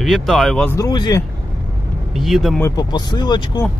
Вітаю вас, друзі! Їдемо ми по посилочку.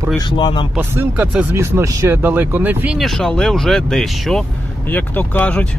Прийшла нам посилка. Це, звісно, ще далеко не фініш, але вже дещо, як то кажуть.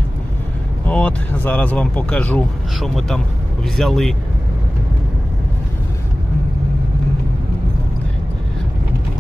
От, зараз вам покажу, що ми там взяли.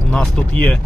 У нас тут є.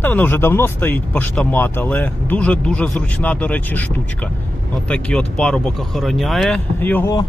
Та воно вже давно стоїть поштомат, але дуже-дуже зручна, до речі, штучка. От такий от парубок охороняє його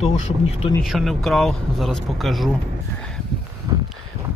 того, щоб ніхто нічого не вкрав. Зараз покажу.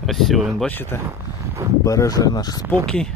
Ось він, бачите, береже наш спокій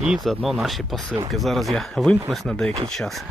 і заодно наші посилки. Зараз я вимкнусь на деякий час.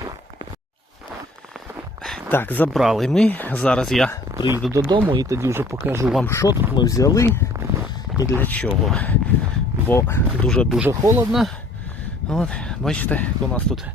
Так, забрали ми. Зараз я приїду додому і тоді вже покажу вам, що тут ми взяли і для чого. Бо дуже-дуже холодно. От, бачите, у нас тут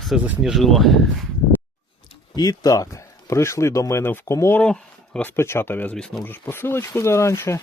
все засніжило. І так, прийшли до мене в комору. Розпечатав я, звісно, вже ж посилочку заранше.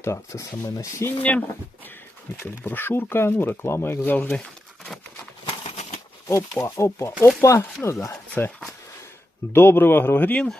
Так, це саме насіння. Якась брошурка, ну, реклама, як завжди. Опа, опа, опа. Ну да, це добрива Агрогрін.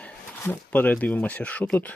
Ну, передивимося, що тут.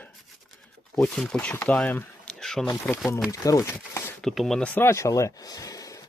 Потім почитаємо, що нам пропонують. Коротше, тут у мене срач, але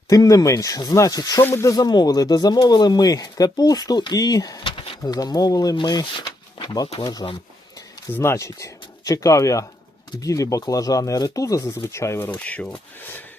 тим не менш. Значить, що ми дозамовили? Дозамовили ми капусту і замовили ми баклажан. Значить, чекав я білі баклажани ретуза зазвичай вирощував.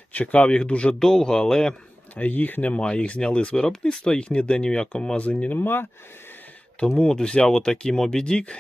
Чекав їх дуже довго, але їх немає. Їх зняли з виробництва, їх ніде ні в якому магазині нема. Тому взяв отакий мобідік.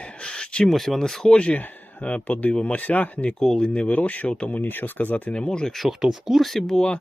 Чимось вони схожі. Е, Подивимося, ніколи не вирощував, тому нічого сказати не можу. Якщо хто в курсі була,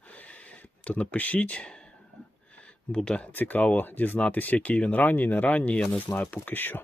то напишіть. Буде цікаво дізнатися, який він ранній, не ранній. Я не знаю поки що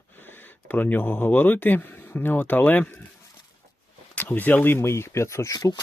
про нього говорити. От, але взяли ми їх 500 штук.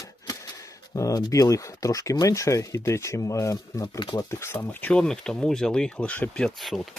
Е, Білих трошки менше йде, чим, е, наприклад, тих самих чорних, тому взяли лише 500.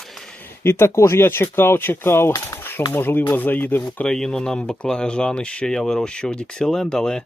І також я чекав, чекав, що можливо заїде в Україну нам баклажани. Ще я вирощував Діксіленд, але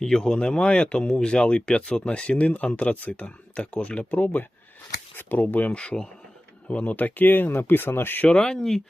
його немає, тому взяли 500 насінин антрацита. Також для проби. Спробуємо, що воно таке. Написано, що ранній.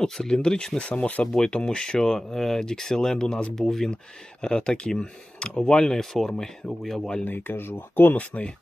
Ну, циліндричний, само собою, тому що Діксіленд у нас був він е, таким овальної форми. Ой, овальної кажу, конусний.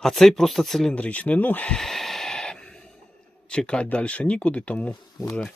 А цей просто циліндричний. Ну, чекати далі нікуди, тому вже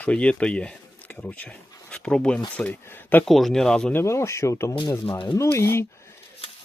що є, то є. Коротше, спробуємо цей. Також ні разу не вирощував, тому не знаю. Ну і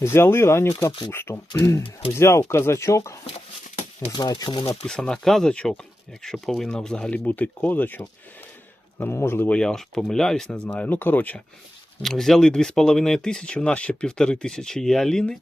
взяли ранню капусту. Взяв казачок. Не знаю, чому написано казачок, якщо повинно взагалі бути козачок. Ну, Можливо, я аж помиляюсь, не знаю. Ну, коротше, взяли 2,5 тисячі, в нас ще півтори тисячі є аліни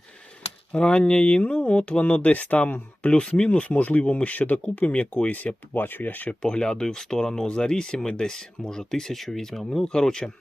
ранньої. Ну, от воно десь там плюс-мінус. Можливо, ми ще докупимо якоїсь. Я бачу, я ще поглядаю в сторону Зарісі, ми десь, може, тисячу візьмемо. Ну, коротше,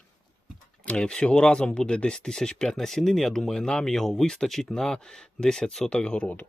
е, всього разом буде десь тисяч п'ять насінин. Я думаю, нам його вистачить на 10 соток городу.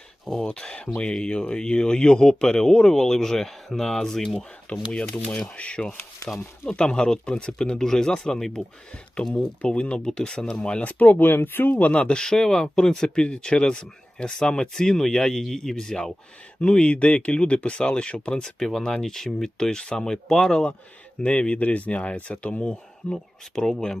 От, Ми йо- йо- його переорювали вже на зиму, тому я думаю, що там, ну там город, в принципі, не дуже засраний був, тому повинно бути все нормально. Спробуємо цю, вона дешева, в принципі, через саме ціну я її і взяв. Ну і деякі люди писали, що в принципі вона нічим від тої ж самої парила не відрізняється. Тому ну, спробуємо,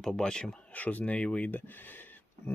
побачимо, що з неї вийде.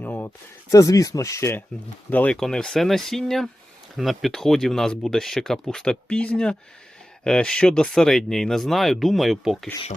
От. Це, звісно, ще далеко не все насіння. На підході в нас буде ще капуста пізня. Е, Щодо середньої, не знаю, думаю поки що.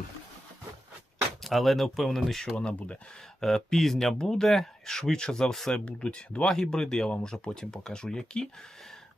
Але не впевнений, що вона буде. Е, Пізня буде, швидше за все будуть два гібриди, я вам вже потім покажу, які.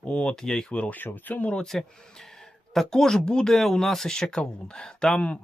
От, я їх вирощував в цьому році. Також буде у нас ще кавун. Там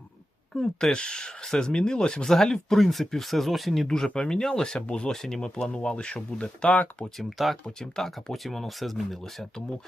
ну, теж все змінилося. Взагалі, в принципі, все з осені дуже помінялося, бо з осені ми планували, що буде так, потім так, потім так, а потім воно все змінилося. Тому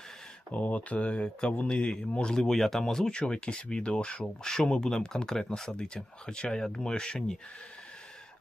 от, е, кавуни, можливо, я там озвучував якісь відео, що, що ми будемо конкретно садити. Хоча я думаю, що ні.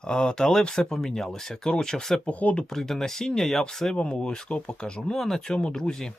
От, але все помінялося. Коротше, все по ходу прийде насіння, я все вам обов'язково покажу. Ну а на цьому, друзі,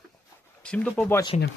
всім до побачення.